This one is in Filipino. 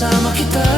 kasama kita.